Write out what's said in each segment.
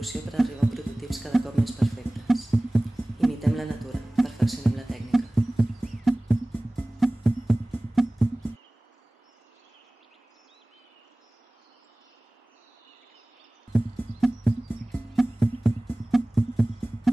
l'evolució per arribar a prototips cada cop més perfectes. Imitem la natura, perfeccionem la tècnica.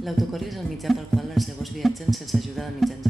L'autocorri és el mitjà pel qual les llavors viatgen sense ajuda de mitjans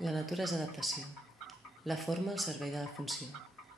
La natura és adaptació. La forma al servei de la funció.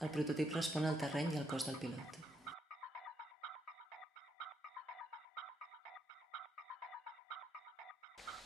El prototip respon al terreny i al cos del pilot.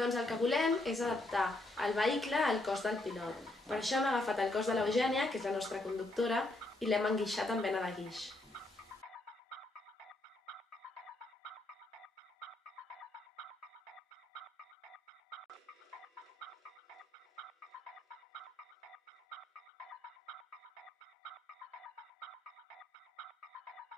Doncs el que volem és adaptar el vehicle al cos del pilot. Per això hem agafat el cos de l'Eugènia, que és la nostra conductora, i l'hem enguixat amb vena de guix.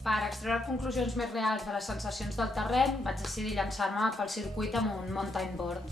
Per extreure conclusions més reals de les sensacions del terreny, vaig decidir llançar-me pel circuit amb un mountain board.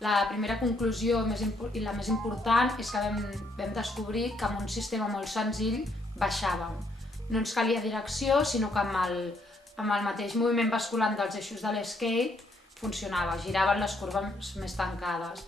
La primera conclusió més i la més important és que vam, vam descobrir que amb un sistema molt senzill baixàvem. No ens calia direcció, sinó que amb el, amb el mateix moviment basculant dels eixos de l'skate funcionava, giraven les curves més tancades.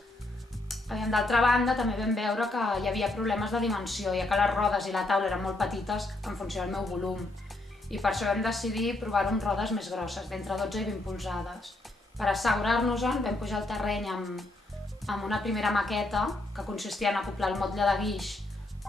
D'altra banda, també vam veure que hi havia problemes de dimensió, ja que les rodes i la taula eren molt petites en funció del meu volum. I per això vam decidir provar-ho amb rodes més grosses, d'entre 12 i 20 polzades. Per assegurar-nos-en, vam pujar el terreny amb, amb una primera maqueta que consistia en acoplar el motlle de guix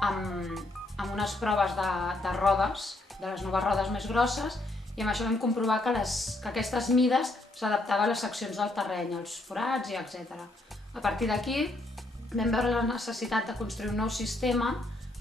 amb, amb unes proves de, de rodes, de les noves rodes més grosses, i amb això vam comprovar que, les, que aquestes mides s'adaptaven a les seccions del terreny, als forats i etc. A partir d'aquí vam veure la necessitat de construir un nou sistema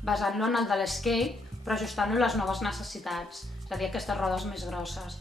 basant-lo en el de l'skate, però ajustant-lo a les noves necessitats, és a dir, aquestes rodes més grosses.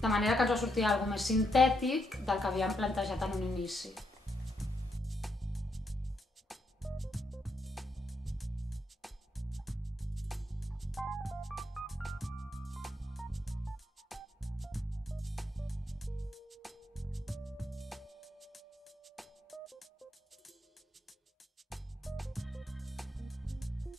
De manera que ens va sortir alguna més sintètic del que havíem plantejat en un inici.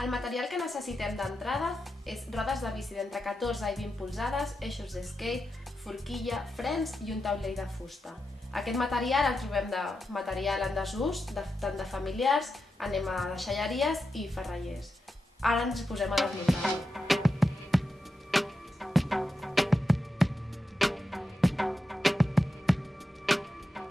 El material que necessitem d'entrada és rodes de bici d'entre 14 i 20 polzades, eixos de skate, forquilla, frens i un taulell de fusta. Aquest material el trobem de material en desús, de, tant de familiars, anem a deixalleries i ferrallers. Ara ens posem a desmuntar.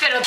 Però...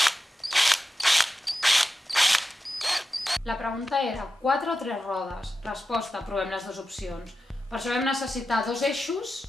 La pregunta era 4 o 3 rodes. Resposta, provem les dues opcions. Per això vam necessitar dos eixos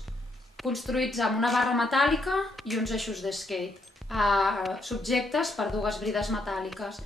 construïts amb una barra metàl·lica i uns eixos de skate, eh, subjectes per dues brides metàl·liques.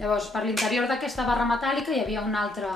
Llavors, per l'interior d'aquesta barra metàl·lica hi havia una altra...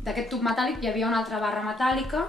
D'aquest tub metàl·lic hi havia una altra barra metàl·lica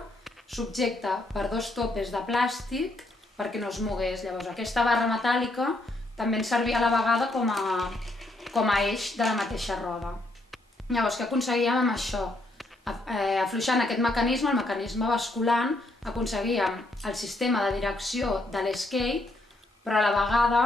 subjecta per dos topes de plàstic perquè no es mogués. Llavors, aquesta barra metàl·lica també ens servia a la vegada com a, com a eix de la mateixa roda. Llavors, què aconseguíem amb això? Eh, afluixant aquest mecanisme, el mecanisme basculant, aconseguíem el sistema de direcció de l'skate, però a la vegada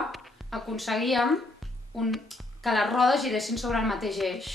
aconseguíem un, que les rodes giressin sobre el mateix eix.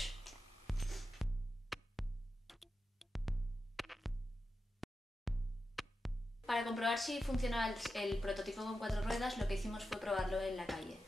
Para comprobar si funcionaba el, el, prototipo con cuatro ruedas, lo que hicimos fue probarlo en la calle.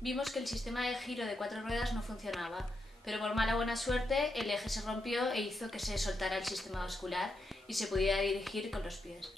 Vimos que el sistema de giro de cuatro ruedas no funcionaba, pero por mala buena suerte el eje se rompió e hizo que se soltara el sistema vascular y se pudiera dirigir con los pies.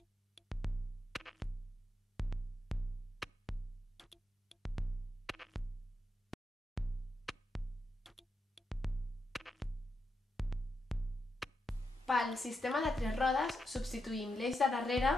Pel sistema de tres rodes substituïm l'eix de darrere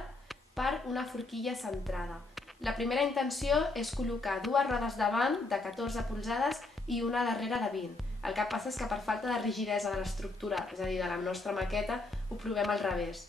per una forquilla centrada. La primera intenció és col·locar dues rodes davant de 14 polzades i una darrere de 20. El que passa és que per falta de rigidesa de l'estructura, és a dir, de la nostra maqueta, ho provem al revés.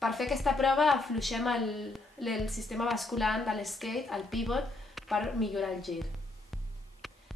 Per fer aquesta prova afluixem el, el sistema basculant de l'skate, el pivot, per millorar el gir.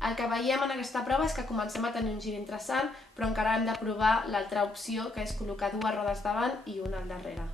El que veiem en aquesta prova és que comencem a tenir un gir interessant, però encara hem de provar l'altra opció, que és col·locar dues rodes davant i una al darrere.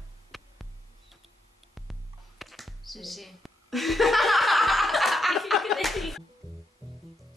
Sí, sí.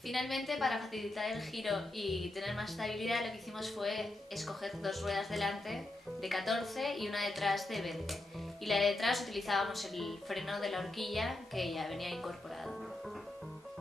Finalmente, para facilitar el giro y tener más estabilidad, lo que hicimos fue escoger dos ruedas delante de 14 y una detrás de 20. Y la de detrás utilizábamos el freno de la horquilla que ya venía incorporado.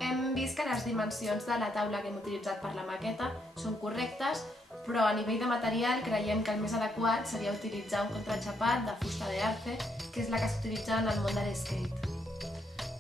Hem vist que les dimensions de la taula que hem utilitzat per la maqueta són correctes, però a nivell de material creiem que el més adequat seria utilitzar un contraxapat de fusta de arce, que és la que s'utilitza en el món de l'skate.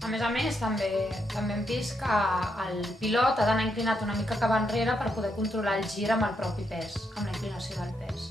A més a més, també, també hem vist que el pilot ha d'anar inclinat una mica cap enrere per poder controlar el gir amb el propi pes, amb la inclinació del pes.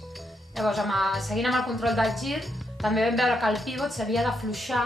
Llavors, amb, seguint amb el control del gir, també vam veure que el pivot s'havia d'afluixar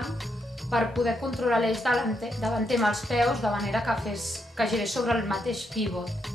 per poder controlar l'eix davanter, amb els peus de manera que, fes, que girés sobre el mateix pivot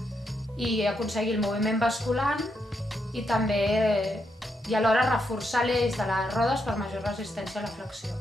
i aconseguir el moviment basculant i també i alhora reforçar l'eix de les rodes per major resistència a la flexió.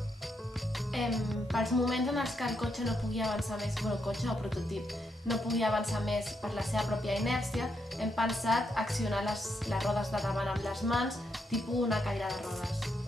Em, pels moments en els que el cotxe no pugui avançar més, bueno, cotxe o prototip, no pugui avançar més per la seva pròpia inèrcia, hem pensat accionar les, les rodes de davant amb les mans, tipus una cadira de rodes.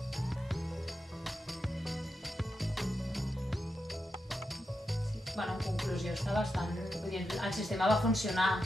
Bueno, en conclusió, està bastant... Vull dir, el sistema va funcionar.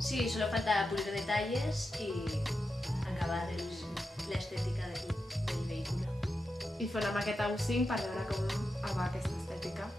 Sí, solo falta pulir detalles y acabar el, la estética del, del vehículo. I fer una maqueta U5 per veure com va aquesta estètica.